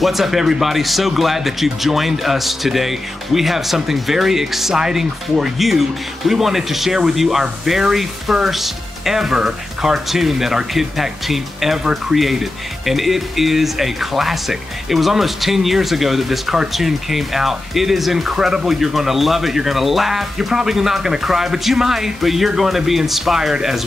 What's up, everybody? So glad that you've joined us today. We have something very exciting for you. We wanted to share with you our very first ever cartoon that our KidPak team ever created. And it is a classic. It was almost 10 years ago that this cartoon came out. It is incredible. You're gonna love it. You're gonna laugh. You're probably not gonna cry, but you might. But you're going to be inspired as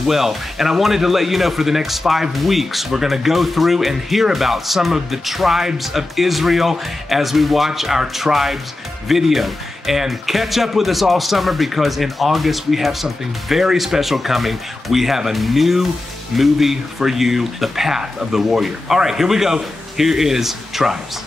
well. And I wanted to let you know for the next five weeks, we're gonna go through and hear about some of the tribes of Israel as we watch our tribes video and catch up with us all summer because in August we have something very special coming. We have a new movie for you, The Path of the Warrior. All right, here we go. Here is Tribes.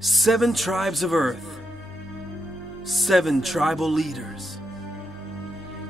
Seven tribes of Earth, seven tribal leaders,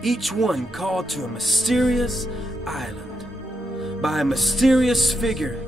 each one called to a mysterious island by a mysterious figure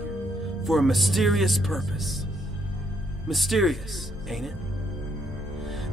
for a mysterious purpose. Mysterious, ain't it?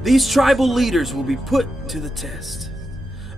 These tribal leaders will be put to the test.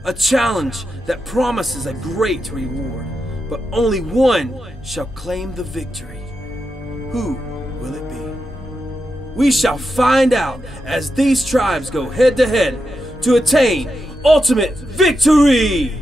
A challenge that promises a great reward, but only one shall claim the victory. Who will it be? We shall find out as these tribes go head to head to attain ultimate victory!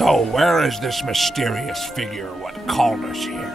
So, where is this mysterious figure what called us here?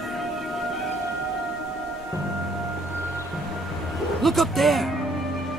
Look up there!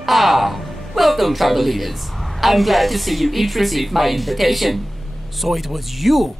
Ah, welcome, tribal leaders. I'm glad to see you each received my invitation. So it was you?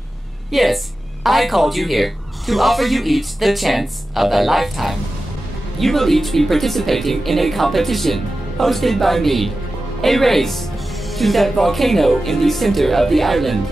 Yes, I called you here to offer you each the chance of a lifetime. You will each be participating in a competition hosted by me, a race to that volcano in the center of the island.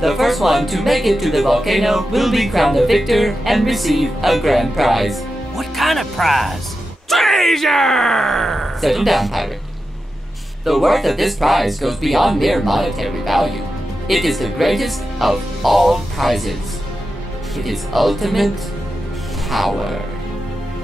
The first one to make it to the volcano will be crowned the victor and receive a grand prize. What kind of prize? Treasure! Settle down, pirate. The worth of this prize goes beyond mere monetary value. It is the greatest of all prizes. It is ultimate power.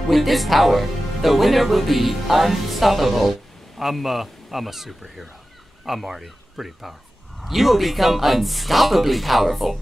With this power, the winner will be unstoppable. I'm uh I'm a superhero. I'm Marty. Pretty powerful. You will become unstoppably powerful.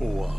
Whoa.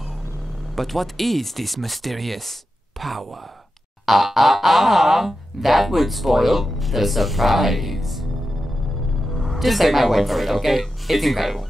But what is this mysterious power? Ah ah ah! That would spoil the surprise. Just take my word for it, okay? It's incredible.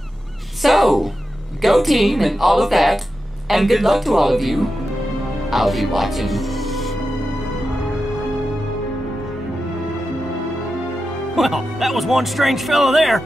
So, go team and all of that, and good luck to all of you. I'll be watching. Well, that was one strange fellow there.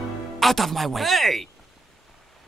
Out of my way! Hey!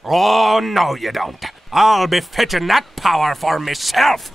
Oh, no, you don't. I'll be fitting that power for myself.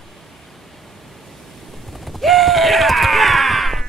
Yeah!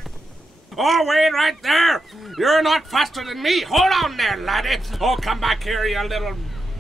Oh, wait right there! You're not faster than me. Hold on there, laddie. Oh, come back here, you little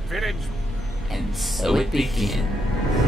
village. And so it begins.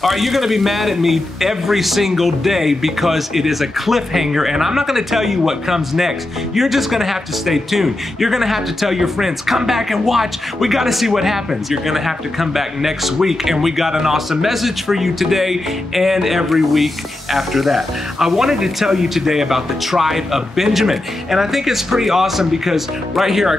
All right, you're gonna be mad at me every single day because it is a cliffhanger and I'm not gonna tell you what comes next. You're just gonna have to stay tuned. You're gonna have to tell your friends, come back and watch. We gotta see what happens. You're gonna have to come back next week and we got an awesome message for you today and every week after that. I wanted to tell you today about the tribe of Benjamin. And I think it's pretty awesome because right here, our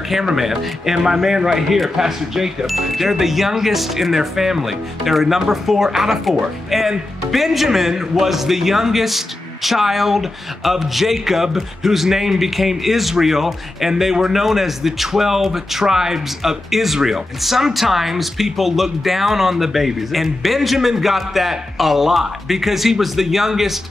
cameraman and my man right here, Pastor Jacob, they're the youngest in their family. They're a number four out of four. And Benjamin was the youngest child of Jacob, whose name became Israel, and they were known as the 12 tribes of Israel. And sometimes people look down on the babies, and Benjamin got that a lot because he was the youngest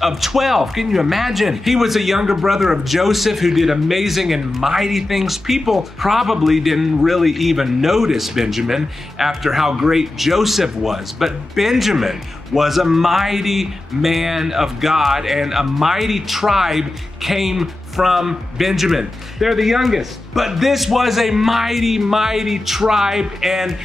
of 12. Can you imagine? He was a younger brother of Joseph who did amazing and mighty things. People probably didn't really even notice Benjamin after how great Joseph was, but Benjamin was a mighty man of God, and a mighty tribe came from Benjamin. They're the youngest, but this was a mighty, mighty tribe, and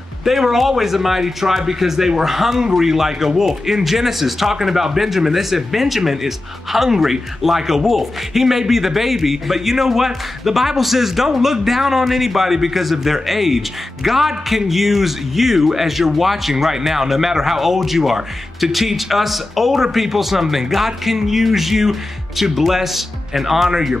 they were always a mighty tribe because they were hungry like a wolf. In Genesis, talking about Benjamin, they said Benjamin is hungry like a wolf. He may be the baby, but you know what? The Bible says don't look down on anybody because of their age. God can use you as you're watching right now, no matter how old you are, to teach us older people something. God can use you to bless and honor your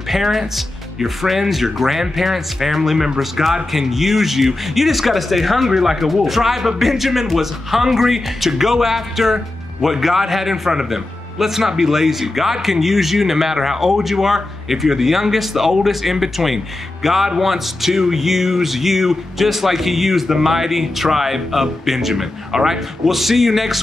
parents your friends, your grandparents, family members. God can use you. You just got to stay hungry like a wolf. Tribe of Benjamin was hungry to go after what God had in front of them. Let's not be lazy. God can use you no matter how old you are, if you're the youngest, the oldest, in between. God wants to use you just like he used the mighty tribe of Benjamin. All right? We'll see you next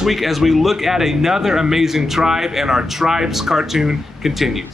week as we look at another amazing tribe and our tribes cartoon continues.